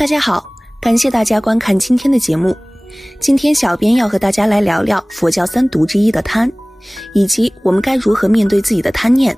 大家好，感谢大家观看今天的节目。今天小编要和大家来聊聊佛教三毒之一的贪，以及我们该如何面对自己的贪念。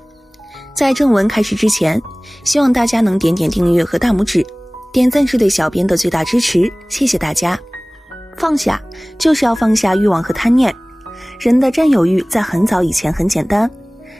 在正文开始之前，希望大家能点点订阅和大拇指，点赞是对小编的最大支持，谢谢大家。放下就是要放下欲望和贪念。人的占有欲在很早以前很简单，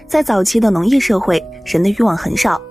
在早期的农业社会，人的欲望很少，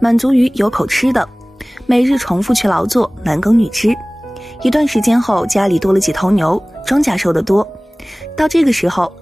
满足于有口吃的。每日重复去劳作，男耕女织。一段时间后，家里多了几头牛，庄稼收得多。到这个时候，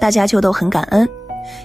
大家就都很感恩。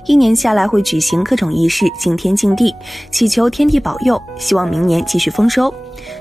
一年下来会举行各种仪式，敬天敬地，祈求天地保佑，希望明年继续丰收。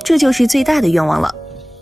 这就是最大的愿望了。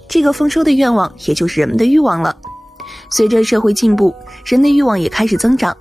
这个丰收的愿望，也就是人们的欲望了。随着社会进步，人的欲望也开始增长。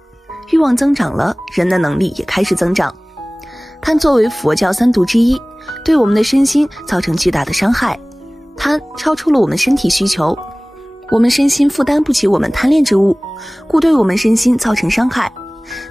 欲望增长了，人的能力也开始增长。贪作为佛教三毒之一。对我们的身心造成巨大的伤害，贪超出了我们身体需求，我们身心负担不起我们贪恋之物，故对我们身心造成伤害。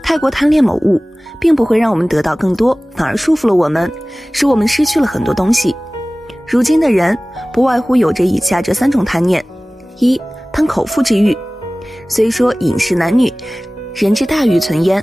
太过贪恋某物，并不会让我们得到更多，反而束缚了我们，使我们失去了很多东西。如今的人不外乎有着以下这三种贪念：一、贪口腹之欲。虽说饮食男女，人之大欲存焉，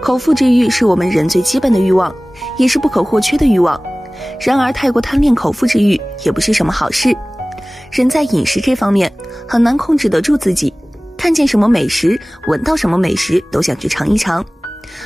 口腹之欲是我们人最基本的欲望，也是不可或缺的欲望。然而，太过贪恋口腹之欲也不是什么好事。人在饮食这方面很难控制得住自己，看见什么美食，闻到什么美食，都想去尝一尝。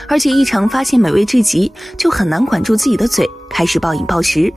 而且一尝发现美味至极，就很难管住自己的嘴，开始暴饮暴食。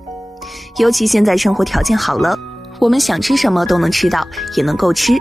尤其现在生活条件好了，我们想吃什么都能吃到，也能够吃。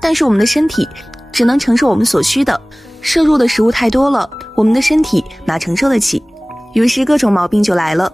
但是我们的身体只能承受我们所需的，摄入的食物太多了，我们的身体哪承受得起？于是各种毛病就来了。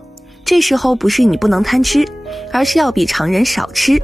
这时候不是你不能贪吃，而是要比常人少吃。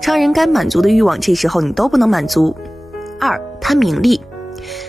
常人该满足的欲望，这时候你都不能满足。二贪名利，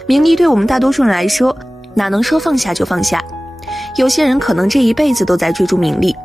名利对我们大多数人来说，哪能说放下就放下？有些人可能这一辈子都在追逐名利，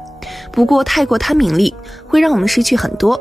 不过太过贪名利，会让我们失去很多。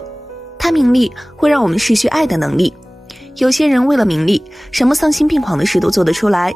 贪名利会让我们失去爱的能力。有些人为了名利，什么丧心病狂的事都做得出来，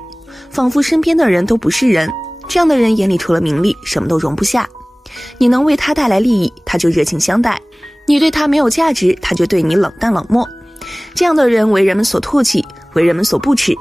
仿佛身边的人都不是人。这样的人眼里除了名利，什么都容不下。你能为他带来利益，他就热情相待；你对他没有价值，他就对你冷淡冷漠。这样的人为人们所唾弃，为人们所不齿。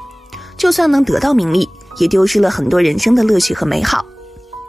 就算能得到名利，也丢失了很多人生的乐趣和美好。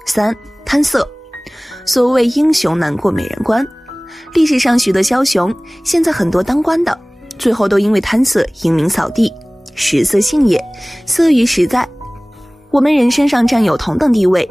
三贪色，所谓英雄难过美人关。历史上许多枭雄，现在很多当官的，最后都因为贪色英名扫地。食色性也，色与实在。我们人身上占有同等地位，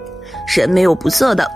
人没有不色的。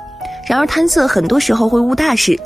然而贪色很多时候会误大事，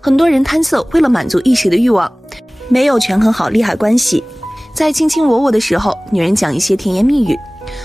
很多人贪色为了满足一时的欲望，没有权衡好利害关系，在卿卿我我的时候，女人讲一些甜言蜜语，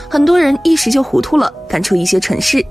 很多人一时就糊涂了，干出一些蠢事。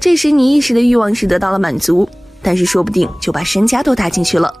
这时你一时的欲望是得到了满足，但是说不定就把身家都搭进去了，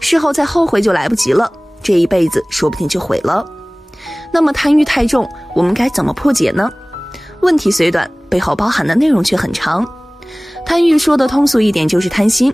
事后再后悔就来不及了，这一辈子说不定就毁了。那么贪欲太重，我们该怎么破解呢？问题虽短，背后包含的内容却很长。贪欲说的通俗一点就是贪心。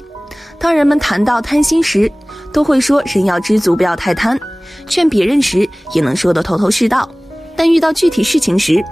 当人们谈到贪心时，都会说人要知足，不要太贪。劝别人时也能说得头头是道。但遇到具体事情时，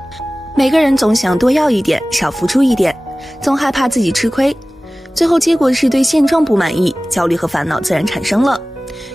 每个人总想多要一点，少付出一点，总害怕自己吃亏，最后结果是对现状不满意，焦虑和烦恼自然产生了。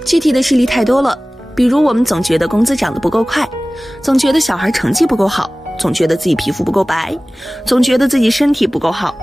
具体的事例太多了，比如我们总觉得工资涨得不够快，总觉得小孩成绩不够好，总觉得自己皮肤不够白，总觉得自己身体不够好。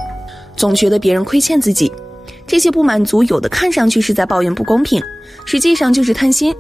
总觉得别人亏欠自己，这些不满足，有的看上去是在抱怨不公平，实际上就是贪心。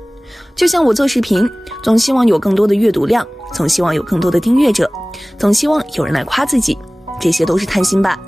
就像我做视频，总希望有更多的阅读量，总希望有更多的订阅者，总希望有人来夸自己，这些都是贪心吧？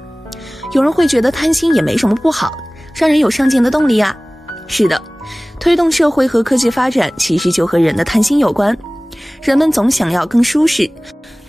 有人会觉得贪心也没什么不好，让人有上进的动力啊。是的，推动社会和科技发展，其实就和人的贪心有关。人们总想要更舒适，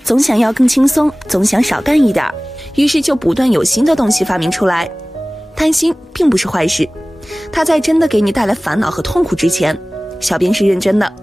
总想要更轻松，总想少干一点儿。于是就不断有新的东西发明出来，贪心并不是坏事，它在真的给你带来烦恼和痛苦之前，小编是认真的，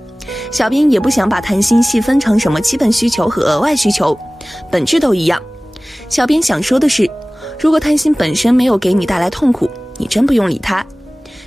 小编也不想把贪心细分成什么基本需求和额外需求，本质都一样。小编想说的是，如果贪心本身没有给你带来痛苦，你真不用理它，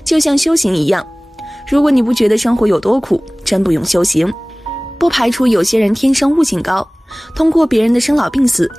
就像修行一样，如果你不觉得生活有多苦，真不用修行。不排除有些人天生悟性高，通过别人的生老病死。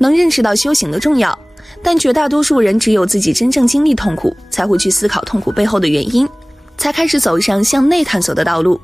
能认识到修行的重要，但绝大多数人只有自己真正经历痛苦，才会去思考痛苦背后的原因，才开始走上向内探索的道路。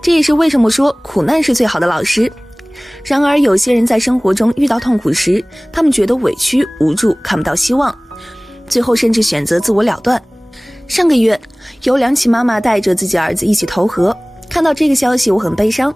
这也是为什么说苦难是最好的老师。然而，有些人在生活中遇到痛苦时，他们觉得委屈、无助，看不到希望，最后甚至选择自我了断。上个月，有两起妈妈带着自己儿子一起投河，看到这个消息，我很悲伤。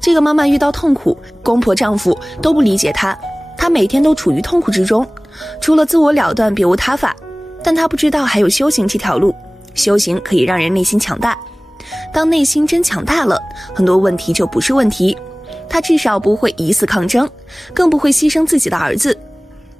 这个妈妈遇到痛苦，公婆丈夫都不理解她，她每天都处于痛苦之中，除了自我了断，别无他法。但她不知道还有修行这条路，修行可以让人内心强大。当内心真强大了，很多问题就不是问题。她至少不会以死抗争，更不会牺牲自己的儿子。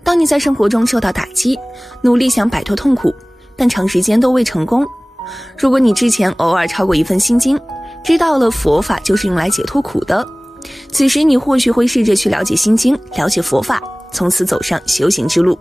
当你在生活中受到打击，努力想摆脱痛苦，但长时间都未成功。如果你之前偶尔抄过一份心经，知道了佛法就是用来解脱苦的，此时你或许会试着去了解心经，了解佛法，从此走上修行之路。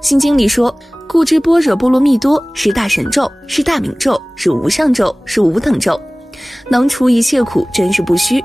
心经里说：“故知般若波罗蜜多是大神咒，是大明咒，是无上咒，是无等咒，能除一切苦，真是不虚。”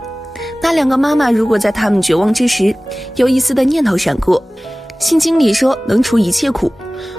那两个妈妈如果在他们绝望之时，有一丝的念头闪过，心经里说能除一切苦，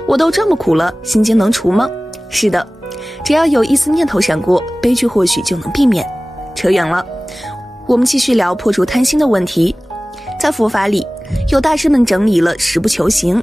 我都这么苦了，心经能除吗？是的，只要有一丝念头闪过，悲剧或许就能避免。扯远了，我们继续聊破除贪心的问题。在佛法里，有大师们整理了十不求行，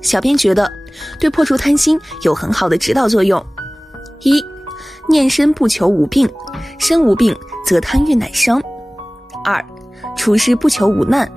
小编觉得对破除贪心有很好的指导作用。一，念身不求无病，身无病则贪欲乃生。二，处事不求无难，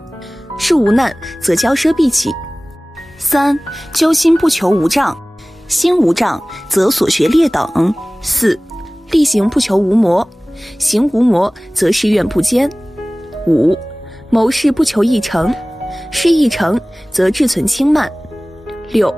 事无难则骄奢必起。三，揪心不求无障，心无障则所学劣等。四，力行不求无魔，行无魔则事愿不坚。五，谋事不求一成，事一成则志存轻慢。六，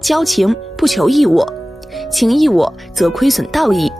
交情不求益我，情益我则亏损道义。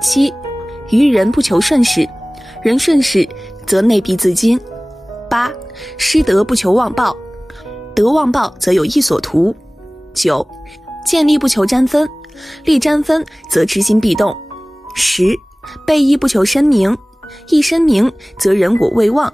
七，愚人不求顺势。人顺势，则内必自矜。八，失德不求妄报，德妄报则有意所图。九，见利不求沾分，利沾分则知心必动。十，备衣不求声名，一声名则人我未忘。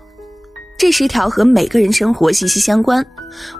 这十条和每个人生活息息相关，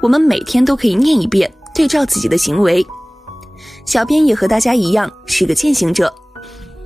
我们每天都可以念一遍，对照自己的行为。小编也和大家一样是个践行者。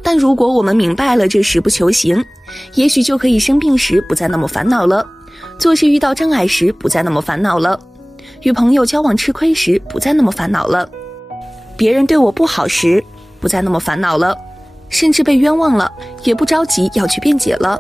但如果我们明白了这十不求行，也许就可以生病时不再那么烦恼了，做事遇到障碍时不再那么烦恼了，与朋友交往吃亏时不再那么烦恼了，别人对我不好时不再那么烦恼了，甚至被冤枉了也不着急要去辩解了。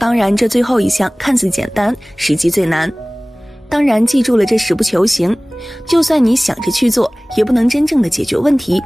当然，这最后一项看似简单，实际最难。当然，记住了这十不求行，就算你想着去做，也不能真正的解决问题。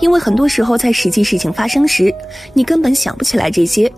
因为很多时候，在实际事情发生时，你根本想不起来这些；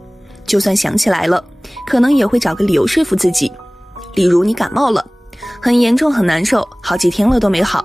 就算想起来了，可能也会找个理由说服自己。例如，你感冒了，很严重，很难受，好几天了都没好，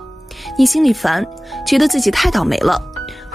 你心里烦，觉得自己太倒霉了。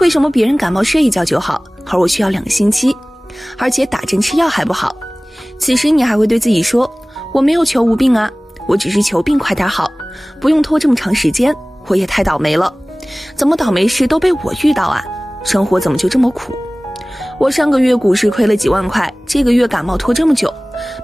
为什么别人感冒睡一觉就好，而我需要两个星期，而且打针吃药还不好？此时你还会对自己说：“我没有求无病啊，我只是求病快点好，不用拖这么长时间。”我也太倒霉了。怎么倒霉事都被我遇到啊？生活怎么就这么苦？我上个月股市亏了几万块，这个月感冒拖这么久，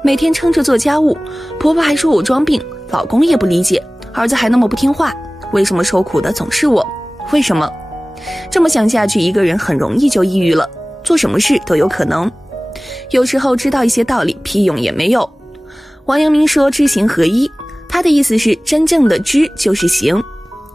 每天撑着做家务，婆婆还说我装病，老公也不理解，儿子还那么不听话，为什么受苦的总是我？为什么？这么想下去，一个人很容易就抑郁了，做什么事都有可能。有时候知道一些道理，屁用也没有。王阳明说知行合一，他的意思是真正的知就是行。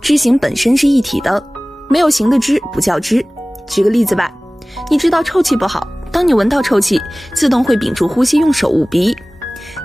知行本身是一体的，没有行的知不叫知。举个例子吧，你知道臭气不好，当你闻到臭气，自动会屏住呼吸，用手捂鼻。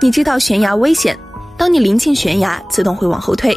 你知道悬崖危险，当你临近悬崖，自动会往后退。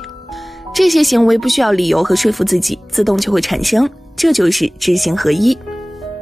这些行为不需要理由和说服自己，自动就会产生。这就是知行合一。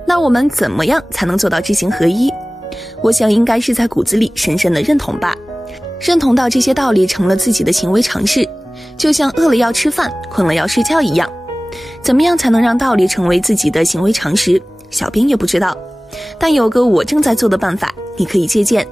那我们怎么样才能做到知行合一？我想应该是在骨子里深深的认同吧，认同到这些道理成了自己的行为常识。就像饿了要吃饭，困了要睡觉一样，怎么样才能让道理成为自己的行为常识？小编也不知道，但有个我正在做的办法，你可以借鉴。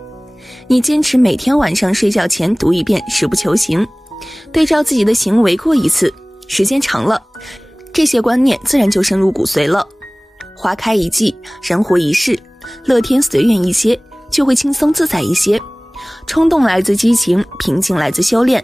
你坚持每天晚上睡觉前读一遍《十不求行》，对照自己的行为过一次，时间长了，这些观念自然就深入骨髓了。花开一季，人活一世，乐天随缘一些，就会轻松自在一些。冲动来自激情，平静来自修炼。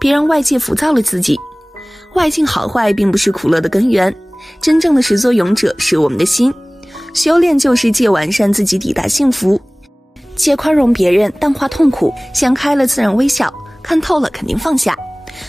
别让外界浮躁了自己，外境好坏并不是苦乐的根源，真正的始作俑者是我们的心。修炼就是借完善自己抵达幸福，借宽容别人淡化痛苦，想开了自然微笑，看透了肯定放下，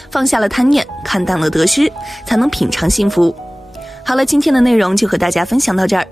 放下了贪念，看淡了得失，才能品尝幸福。好了，今天的内容就和大家分享到这儿。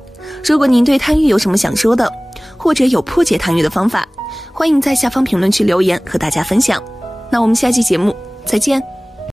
如果您对贪欲有什么想说的，或者有破解贪欲的方法，欢迎在下方评论区留言和大家分享。那我们下期节目再见。